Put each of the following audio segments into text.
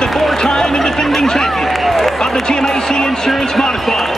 the four-time and defending champion of the GMAC Insurance Modified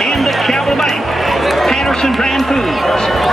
and the Capital Bank, Patterson Brand Foods,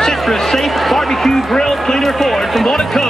CitruSafe Barbecue Grill Cleaner Ford from Walnut Cove.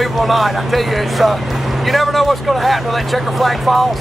Unbelievable night. I tell you, it's uh, you never know what's going to happen when that checker flag falls.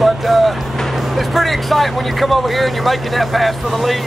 But uh, it's pretty exciting when you come over here and you're making that pass for the lead.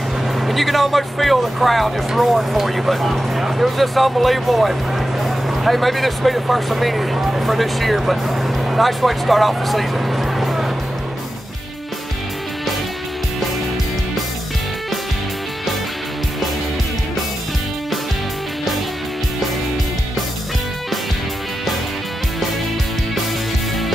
And you can almost feel the crowd just roaring for you. But it was just unbelievable. And hey, maybe this will be the first of many for this year. But nice way to start off the season.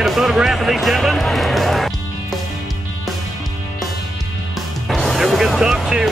Get a photograph of these gentlemen? And we're going to talk to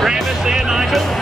Travis and Nigel.